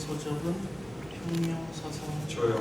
서적은 혁명사상 저요.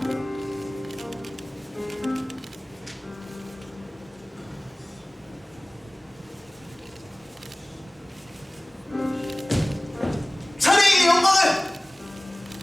자네의 영광을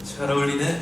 잘 어울리네.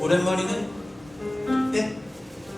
오랜만이네. 네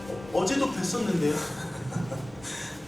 어, 어제도 뵀었는데요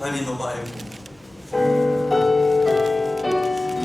아니 너 말고.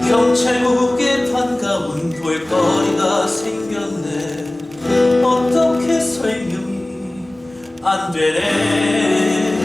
경찰국에 반가운 볼거리가 생겼네. 어떻게 설명이 안 되네.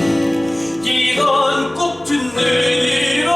이건 꼭 듣는 일로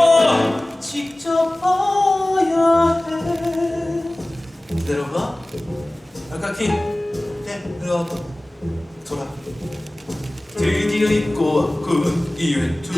직접 봐야 해. 내려가. 아까키 네 내려와봐. 돌아. 드디어 입고 왔군 이 외투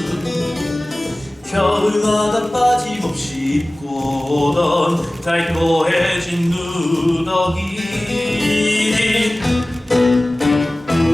겨울마다 빠짐없이 입고 오던 달콤해진 누더기.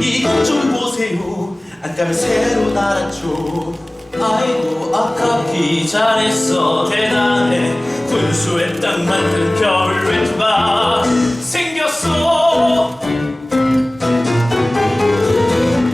이것 좀 보세요. 안감을 새로 달았죠 아이고 아깝기 잘했어. 대단해. 분수에 딱 맞는 겨울 외투가 생겼어.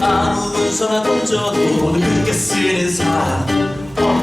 아무 문서나 던져도 모두 그렇게 쓰는 사람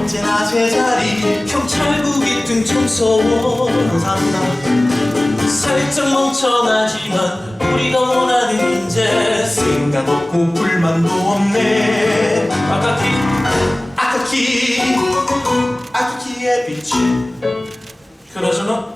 언제나 제자리 경찰국이 등청소원. 감사합니다. 살짝 멍청하지만 우리가 원하는 인재. 생각 없고 불만도 없네. 아까키. 아카키. 아카키의 빛이. 그나저나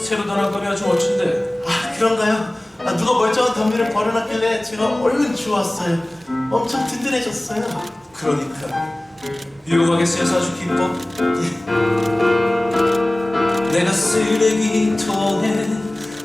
새로 단한 거리 아주 멋진데. 아 그런가요? 아, 누가 멀쩡한 담요를 버려놨길래 제가 얼른 주웠어요. 엄청 든든해졌어요. 그러니까 쓰여서 아주 기뻐? 내가 쓰레기통에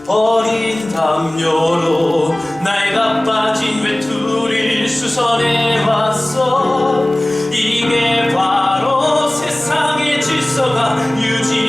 버린 담요로 나이가 빠진 외투를 수선해 왔어. 이게 바로 세상의 질서가 유지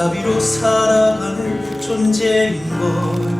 자비로 살아가는 존재인걸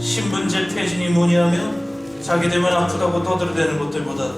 신분제 퇴진이 뭐냐면 자기들만 아프다고 떠들어대는 것들보다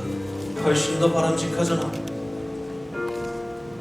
훨씬 더 바람직하잖아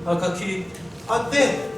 아카키 아 네.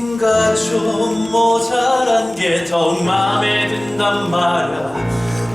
어딘가 좀 모자란 게 더욱 마음에 든단 말야.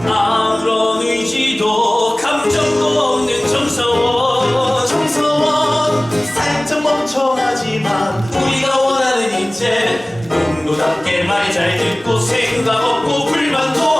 아무런 의지도 감정도 없는 정서원. 정서원 살짝 멍청하지만 우리가 원하는 인재 농노답게 말 잘 듣고 생각 없고 불만도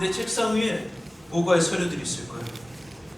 내 책상 위에 보고할 서류들이 있을 거야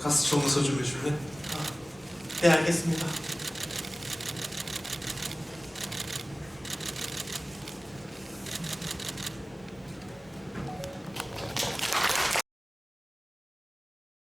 가서 정서 좀 해줄래? 네 알겠습니다